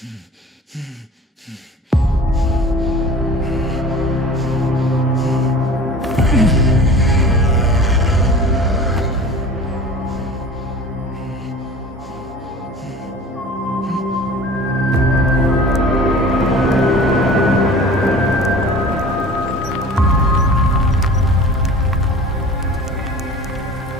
はあはあ。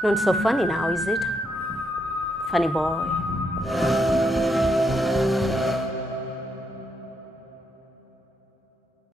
Not so funny now, is it? Funny boy.